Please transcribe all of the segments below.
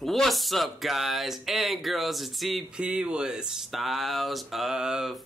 What's up, guys and girls? It's EP with Styles of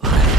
Life.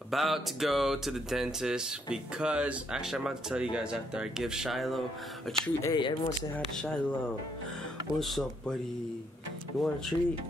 About to go to the dentist because actually I'm about to tell you guys after I give Shiloh a treat. Hey, everyone say hi to Shiloh. What's up, buddy? You want a treat?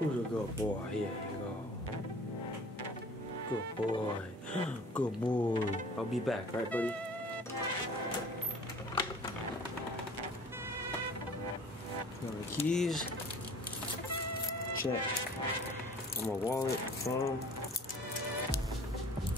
Who's a good boy? Here you go. Good boy. Good boy. I'll be back, right, buddy? Keys. Check. On my wallet, phone.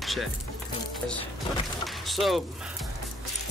Check. So,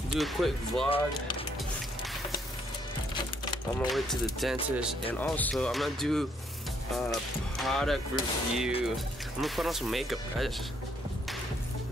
do a quick vlog on my way to the dentist, and also I'm gonna do a product review. I'm gonna put on some makeup, guys.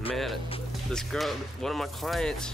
Man, this girl, one of my clients,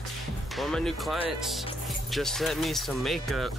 one of my new clients, just sent me some makeup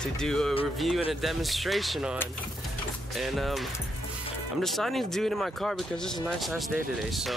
to do a review and a demonstration on, and um, I'm deciding to do it in my car because it's a nice ass day today. So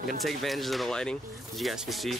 I'm gonna take advantage of the lighting, as you guys can see.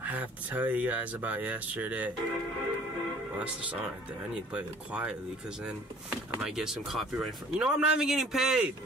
I have to tell you guys about yesterday. Well, that's the song right there. I need to play it quietly because then I might get some copyright. For, you know, I'm not even getting paid.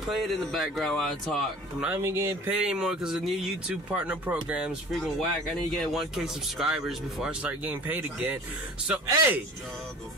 Play it in the background while I talk. I'm not even getting paid anymore because the new YouTube partner program is freaking whack. I need to get 1K subscribers before I start getting paid again. So, hey,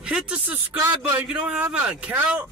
hit the subscribe button. If you don't have an account,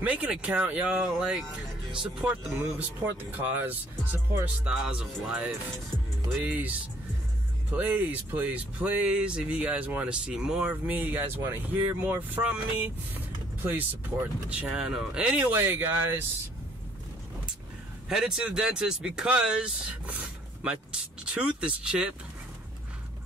make an account, y'all. Like, support the move, support the cause, support styles of life. Please please, please, please, if you guys want to see more of me, you guys want to hear more from me, please support the channel. Anyway, guys, headed to the dentist because my tooth is chipped.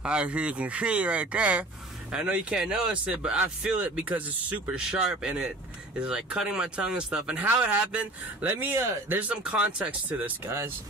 As you can see right there. I know you can't notice it, but I feel it because it's super sharp and it is like cutting my tongue and stuff. And how it happened, let me, uh, there's some context to this, guys.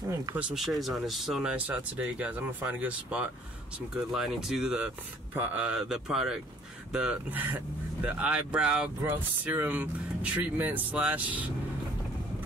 I'm gonna put some shades on. It's so nice out today, guys. I'm gonna find a good spot, some good lighting to do the pro, uh, the product, the the eyebrow growth serum treatment slash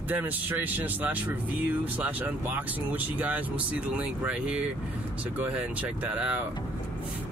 demonstration slash review slash unboxing, which you guys will see the link right here. So go ahead and check that out.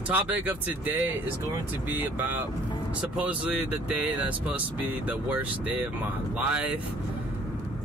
Topic of today is going to be about supposedly the day that's supposed to be the worst day of my life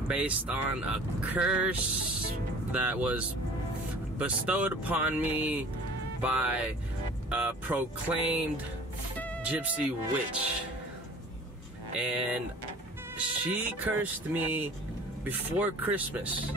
based on a curse that was bestowed upon me by a proclaimed gypsy witch. And she cursed me before Christmas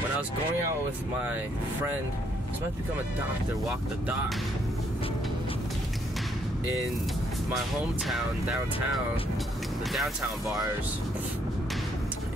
when I was going out with my friend. I was about to become a doctor, walk the dock in my hometown, downtown, the downtown bars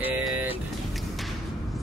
and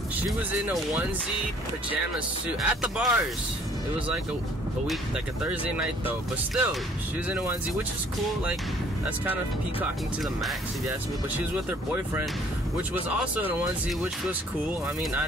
she was in a onesie pajama suit at the bars. It was like a, a week, like a Thursday night though, but still, she was in a onesie, which is cool. Like that's kind of peacocking to the max, if you ask me. But she was with her boyfriend, which was also in a onesie, which was cool. I mean, I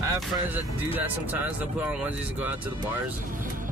I have friends that do that sometimes. They'll put on onesies and go out to the bars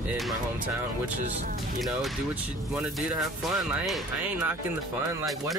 in my hometown, which is you know do what you want to do to have fun. I ain't I ain't knocking the fun. Like what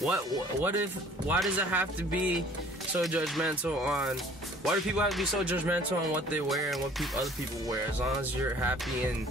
what what if why does it have to be so judgmental on why do people have to be so judgmental on what they wear and what people, other people wear as long as you're happy and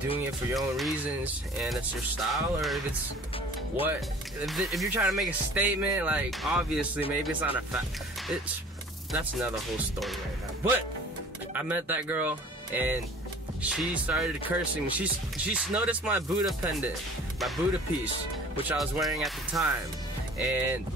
doing it for your own reasons and it's your style or if it's what if, if you're trying to make a statement like obviously maybe it's not a fact it's that's another whole story right now but I met that girl and she started cursing. She, she noticed my Buddha pendant, my Buddha piece, which I was wearing at the time. And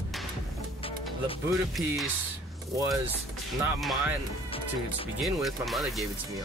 the Buddha piece was not mine to begin with. My mother gave it to me,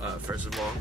uh, first of all.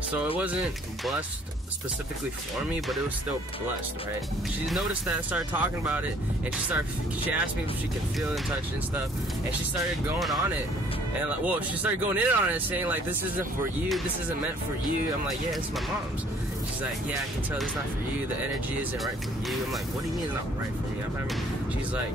So it wasn't blessed specifically for me, but it was still blessed, right? She noticed that, started talking about it, and she started. She asked me if she could feel and touch and stuff, and she started going on it, and like, well, she started going in on it, saying like, "This isn't for you. This isn't meant for you." I'm like, "Yeah, it's my mom's." She's like, "Yeah, I can tell this not for you. The energy isn't right for you." I'm like, "What do you mean it's not right for me?" I'm having. She's like,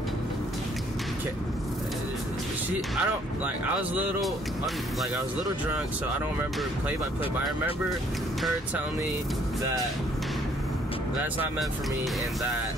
"Okay." She, I don't like. I was little, un, like I was a little drunk, so I don't remember play by play. But I remember her telling me that that's not meant for me, and that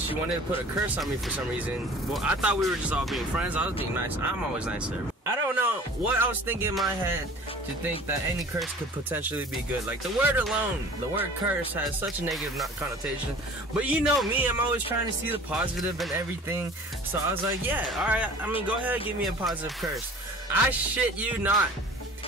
she wanted to put a curse on me for some reason. Well, I thought we were just all being friends. I was being nice. I'm always nice to her. I don't know what I was thinking in my head to think that any curse could potentially be good. Like the word alone, the word curse has such a negative connotation. But you know me, I'm always trying to see the positive in everything. So I was like, yeah, all right. I mean, go ahead, give me a positive curse. I shit you not.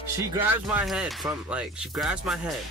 She grabs my head from like she grabs my head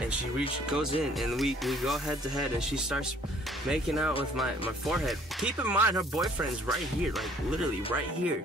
and she reach goes in and we we go head to head and she starts making out with my my forehead. Keep in mind her boyfriend's right here, like literally right here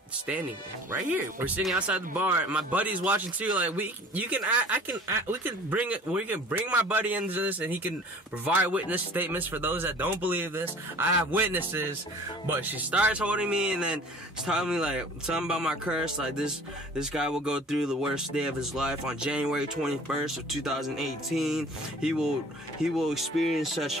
standing right here. We're sitting outside the bar. My buddy's watching too. Like we, you can, I, I can, I, we can bring it. We can bring my buddy into this, and he can provide witness statements for those that don't believe this. I have witnesses. But she starts holding me, and then she's telling me like something about my curse. Like this, this guy will go through the worst day of his life on January 21st of 2018. He will, he will experience such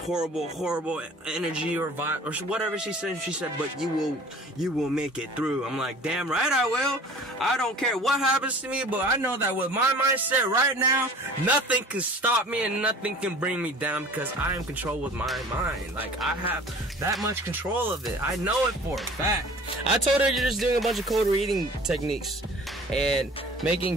horrible, horrible energy or vibe or whatever she said. She said, but you will, you will make it through. I'm like damn right I will. I don't care what happens to me, but I know that with my mindset right now, nothing can stop me and nothing can bring me down because I am control with my mind. Like I have that much control of it. I know it for a fact. I told her you're just doing a bunch of cold reading techniques and making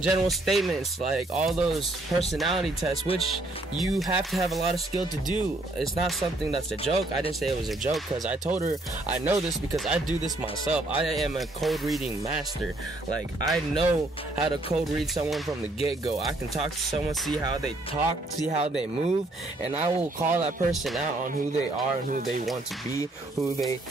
general statements like all those personality tests which you have to have a lot of skill to do. It's not something that's a joke. I didn't say it was a joke because i told her i know this because i do this myself. I am a cold reading master. Like i know how to cold read someone from the get-go. I can talk to someone see how they talk see how they move and i will call that person out on who they are and who they want to be who they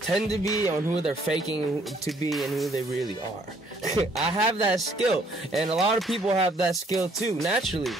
tend to be on who they're faking to be and who they really are. I have that skill and a lot of people have that skill too, naturally,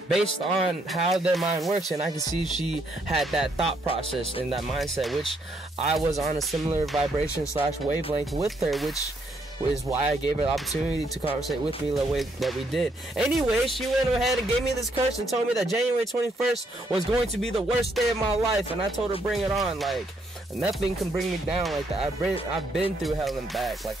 based on how their mind works. And I can see she had that thought process and that mindset, which I was on a similar vibration slash wavelength with her, which is why I gave her the opportunity to conversate with me the way that we did. Anyway, she went ahead and gave me this curse and told me that January 21st was going to be the worst day of my life, and I told her bring it on. Like nothing can bring me down like that. I've been I've been through hell and back. Like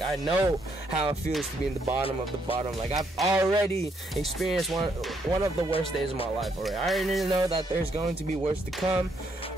I know how it feels to be in the bottom of the bottom. Like I've already experienced one one of the worst days of my life already. I already know that there's going to be worse to come,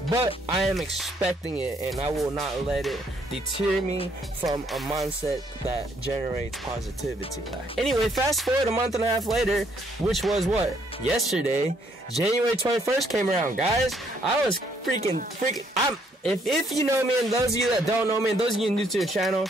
but I am expecting it, and I will not let it deter me from a mindset that generates positivity. Anyway, fast forward a month and a half later, which was what yesterday. January 21st came around, guys. I was freaking freaking. I'm if if you know me, and those of you that don't know me, and those of you new to the channel,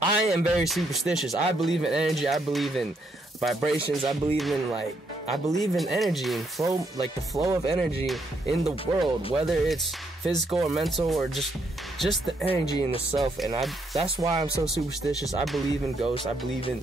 I am very superstitious. I believe in energy. I believe in vibrations. I believe in like I believe in energy and flow, like the flow of energy in the world, whether it's physical or mental or just just the energy in itself. And I that's why I'm so superstitious. I believe in ghosts. I believe in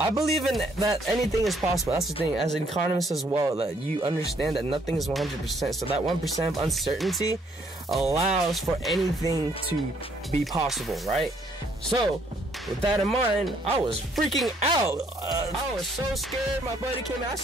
I believe in that anything is possible. That's the thing. As an economist as well, that you understand that nothing is 100%. So that 1% of uncertainty allows for anything to be possible, right? So with that in mind, I was freaking out. Uh, I was so scared. My buddy came out.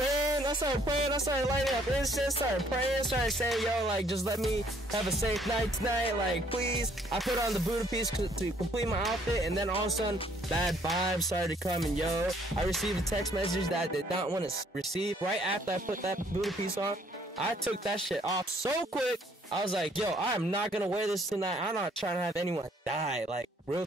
I started praying. I started praying. I started lighting up incense. Started praying. Started saying, "Yo, like, just let me have a safe night tonight. Like, please." I put on the Buddha piece to complete my outfit, and then all of a sudden, bad vibes started coming. Yo, I received a text message that I did not want to receive. Right after I put that Buddha piece on, I took that shit off so quick. I was like, "Yo, I am not gonna wear this tonight. I'm not trying to have anyone die." Like, real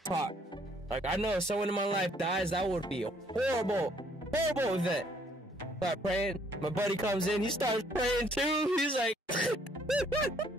talk. Like, I know if someone in my life dies, that would be a horrible, horrible event start praying. My buddy comes in, he starts praying too. He's like,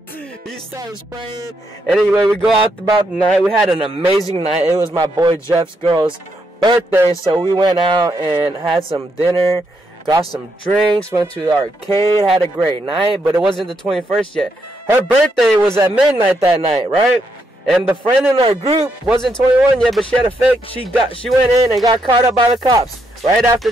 he starts praying. Anyway, we go out about the night. We had an amazing night. It was my boy Jeff's girl's birthday, so we went out and had some dinner, got some drinks, went to the arcade, had a great night, but it wasn't the 21st yet. Her birthday was at midnight that night, right? And the friend in our group wasn't 21 yet, but she had a fake. She got she went in and got caught up by the cops right after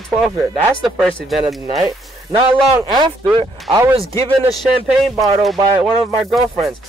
12. That's the first event of the night. Not long after, I was given a champagne bottle by one of my girlfriends.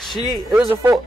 She, it was a full.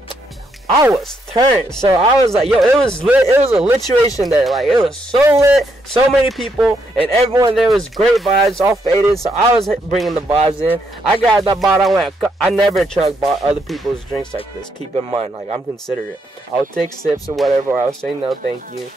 I was turned, so I was like, yo, it was lit. It was a literation there. Like it was so lit, so many people, and everyone there was great vibes, all faded. So I was bringing the vibes in. I got that bottle. I went. I never chug other people's drinks like this. Keep in mind, like I'm considerate. I'll take sips or whatever. I'll say no, thank you.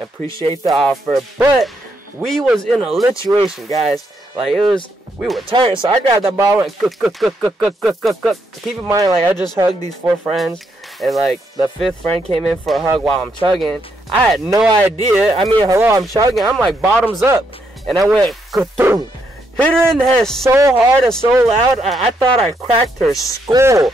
Appreciate the offer, but we was in a situation, guys. Like it was, we were turning. So I grabbed the ball and cook, cook, cook, cook, cook, cook, cook, cook. Keep in mind, like I just hugged these four friends, and like the fifth friend came in for a hug while I'm chugging. I had no idea. I mean, hello, I'm chugging. I'm like bottoms up, and I went ka-doom. Hit her in the head so hard and so loud. I, I thought I cracked her skull.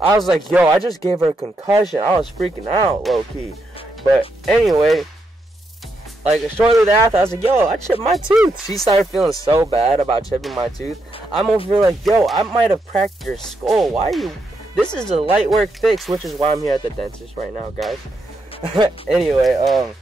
I was like, yo, I just gave her a concussion. I was freaking out, low key. But anyway, like shortly thereafter, I was like, yo, I chipped my tooth. She started feeling so bad about chipping my tooth. I'm over here like, yo, I might have cracked your skull. Why are you? This is a light work fix, which is why I'm here at the dentist right now, guys. anyway, um,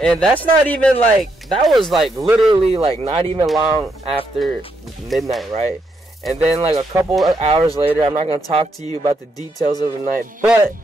and that's not even like that was like literally like not even long after midnight, right? And then like a couple hours later, I'm not gonna talk to you about the details of the night, but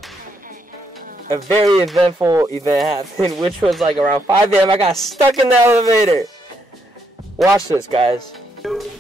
a very eventful event happened, which was like around 5 a.m. I got stuck in the elevator. Watch this, guys.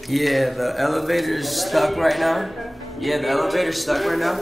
Yeah, the elevator's stuck right now. Yeah, the elevator's stuck right now.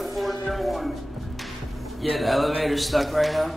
Yeah, the elevator's stuck right now.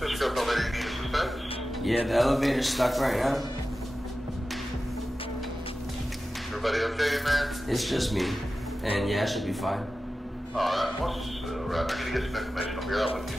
Elevator, you? Yeah, the elevator's stuck right now. Everybody okay, man? It's just me. And yeah, I should be fine. Alright, what's, uh, right, I need to get some information. I'll be right with you.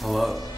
Hello.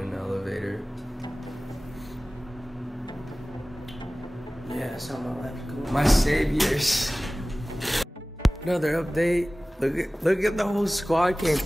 In an elevator. Yeah, that's how my life goes. My saviors. Another update. Look at look at the whole squad came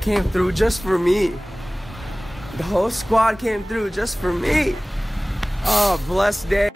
came through just for me. The whole squad came through just for me. Oh, blessed day.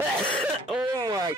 oh my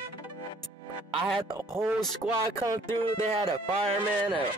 I had the whole squad come through. They had a fireman, a,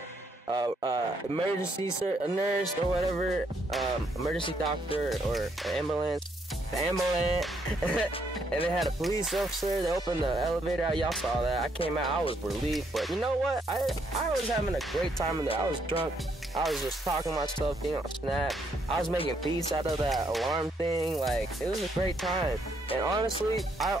a, a emergency a nurse or whatever, um, emergency doctor or an ambulance, ambulance, and they had a police officer. They opened the elevator. Y'all saw that. I came out. I was relieved, but you know what? I I was having a great time in there. I was drunk. I was just talking myself, being on Snap. I was making beats out of that alarm thing. Like it was a great time. And honestly, I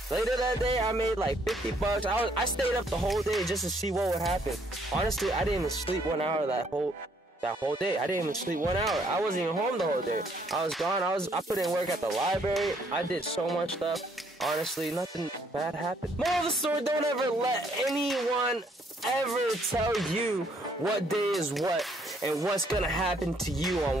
Later that day, I made like 50 bucks. I was, I stayed up the whole day just to see what would happen. Honestly, I didn't even sleep one hour that whole that whole day. I didn't even sleep one hour. I wasn't even home the whole day. I was gone. I was I put in work at the library. I did so much stuff. Honestly, nothing bad happened. Moral of the story: Don't ever let anyone ever tell you what day is what and what's gonna happen to you on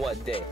what day.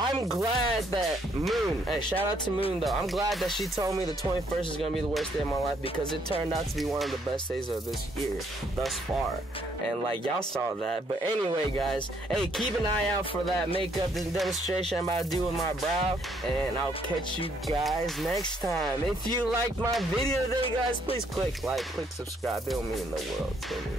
I'm glad that Moon, hey, shout out to Moon though. I'm glad that she told me the 21st is gonna be the worst day of my life because it turned out to be one of the best days of this year thus far. And like y'all saw that. But anyway, guys, hey, keep an eye out for that makeup demonstration I'm about to do with my brow. And I'll catch you guys next time. If you liked my video today, guys, please click like, click subscribe. It will mean the world to me.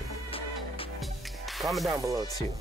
Comment down below too.